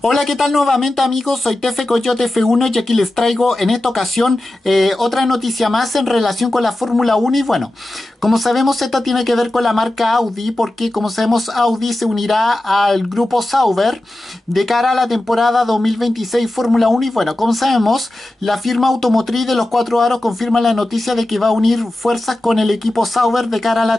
Hola, ¿qué tal nuevamente amigos? Soy Tefe Coyote F1 y aquí les traigo en esta ocasión eh, otra noticia más en relación con la Fórmula 1 y bueno, como sabemos esta tiene que ver con la marca Audi porque como sabemos Audi se unirá al grupo Sauber de cara a la temporada 2026 Fórmula 1 y bueno, como sabemos la firma automotriz de los cuatro aros confirma la noticia de que va a unir fuerzas con el equipo Sauber de cara a la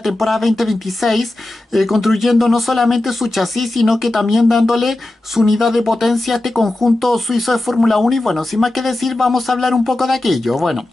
temporada 2026 eh, construyendo no solamente su chasis sino que también dándole su unidad de potencia este conjunto suizo de Fórmula 1 y bueno, sin más que decir vamos a hablar un poco de aquello. Bueno,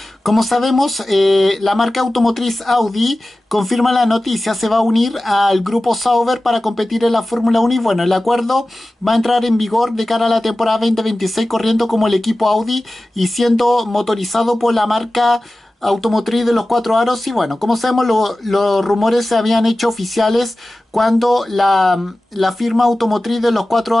como sabemos, eh, la marca automotriz Audi confirma la noticia, se va a unir al grupo Sauber para competir en la Fórmula 1 y bueno, el acuerdo va a entrar en vigor de cara a la temporada 2026 corriendo como el equipo Audi y siendo motorizado por la marca automotriz de los cuatro aros y bueno, como sabemos los rumores se habían hecho oficiales cuando la, la, firma automotriz de los cuatro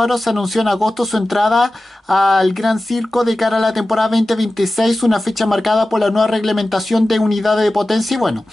aros anunció en agosto su entrada al Gran Circo de cara a la temporada 2026, una fecha marcada por la nueva reglamentación de unidades de potencia y bueno,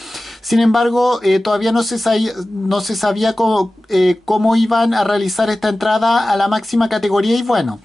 sin embargo eh, todavía no se, sabía, cómo, eh, cómo iban a realizar esta entrada a la máxima categoría y bueno,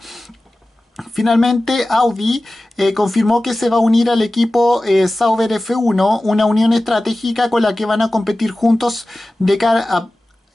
Finalmente, Audi eh, confirmó que se va a unir al equipo eh, Sauber F1, una unión estratégica con la que van a competir juntos de cara a,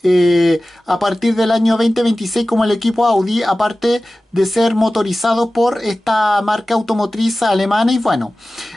eh, partir del año 2026 como el equipo Audi, aparte de ser motorizado por esta marca automotriz alemana. Y bueno,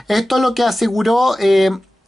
esto es lo que aseguró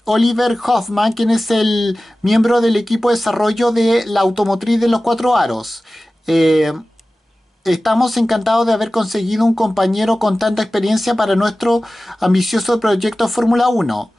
Oliver Hoffman, quien es el miembro del equipo de desarrollo de la automotriz de los cuatro aros. Estamos encantados de haber conseguido un compañero con tanta experiencia para nuestro ambicioso proyecto Fórmula 1.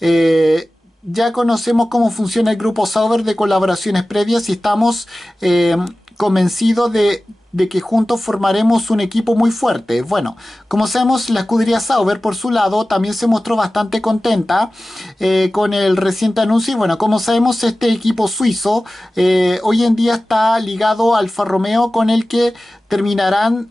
Eh, ya conocemos cómo funciona el grupo Sauber de colaboraciones previas y estamos eh, convencidos de que juntos formaremos un equipo muy fuerte. Bueno, como sabemos, la escudería Sauber por su lado también se mostró bastante contenta eh, con el reciente anuncio. Y bueno, como sabemos, este equipo suizo eh, hoy en día está ligado al Romeo con el que terminarán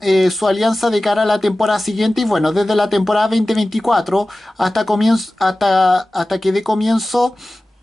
eh, su alianza de cara a la temporada siguiente. Y bueno, desde la temporada 2024 hasta, comienzo, hasta, hasta que dé comienzo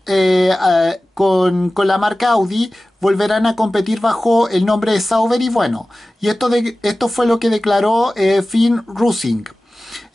eh, con, la marca Audi volverán a competir bajo el nombre de Sauber y bueno, y esto, de, esto fue lo que declaró eh, Finn Rusing.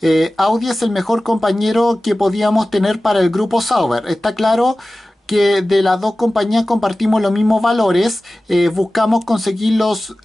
Eh, Audi es el mejor compañero que podíamos tener para el grupo Sauber. Está claro que de las dos compañías compartimos los mismos valores, eh, buscamos conseguir los,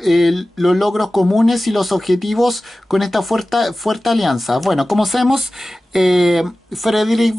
los logros comunes y los objetivos con esta fuerte, fuerte alianza. Bueno, como sabemos, eh, Frederic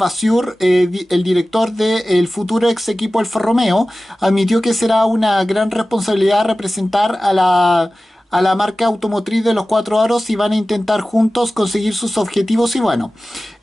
eh, el director del futuro ex equipo Alfa Romeo, admitió que será una gran responsabilidad representar a la a la marca automotriz de los cuatro aros y van a intentar juntos conseguir sus objetivos y bueno,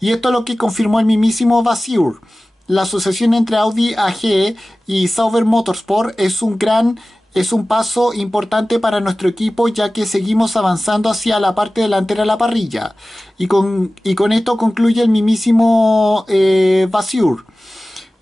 y esto es lo que confirmó el mismísimo Vasseur la asociación entre Audi AG y Sauber Motorsport es un gran es un paso importante para nuestro equipo ya que seguimos avanzando hacia la parte delantera de la parrilla. Y con, y con esto concluye el mismísimo eh,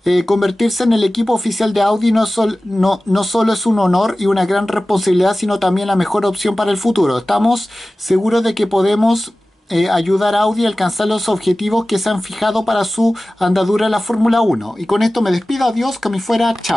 eh convertirse en el equipo oficial de Audi no, no, no solo es un honor y una gran responsabilidad, sino también la mejor opción para el futuro. Estamos seguros de que podemos eh, ayudar a Audi a alcanzar los objetivos que se han fijado para su andadura en la Fórmula 1. Y con esto me despido, adiós, que me fuera, chao.